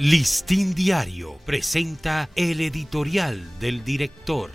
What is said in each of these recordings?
Listín Diario presenta el editorial del director.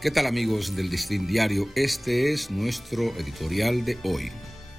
¿Qué tal amigos del Listín Diario? Este es nuestro editorial de hoy,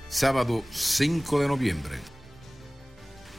sábado 5 de noviembre.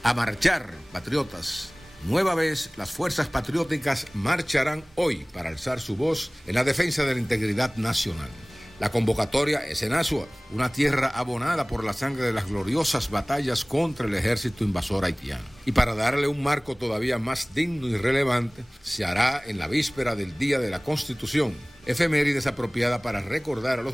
A marchar, patriotas. Nueva vez, las fuerzas patrióticas marcharán hoy para alzar su voz en la defensa de la integridad nacional. La convocatoria es en Asua, una tierra abonada por la sangre de las gloriosas batallas contra el ejército invasor haitiano. Y para darle un marco todavía más digno y relevante, se hará en la víspera del Día de la Constitución, efeméride apropiada para recordar a los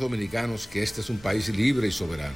dominicanos que este es un país libre y soberano.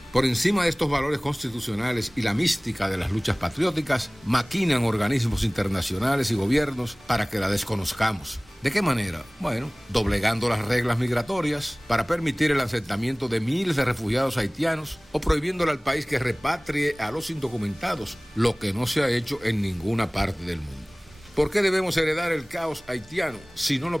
Por encima de estos valores constitucionales y la mística de las luchas patrióticas, maquinan organismos internacionales y gobiernos para que la desconozcamos ¿De qué manera? Bueno, doblegando las reglas migratorias para permitir el asentamiento de miles de refugiados haitianos o prohibiéndole al país que repatrie a los indocumentados, lo que no se ha hecho en ninguna parte del mundo. ¿Por qué debemos heredar el caos haitiano si no lo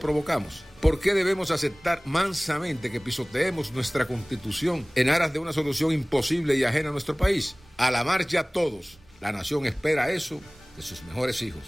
provocamos? ¿Por qué debemos aceptar mansamente que pisoteemos nuestra constitución en aras de una solución imposible y ajena a nuestro país? A la marcha todos. La nación espera eso de sus mejores hijos.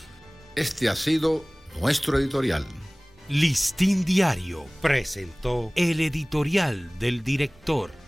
Este ha sido nuestro editorial. Listín Diario presentó el editorial del director.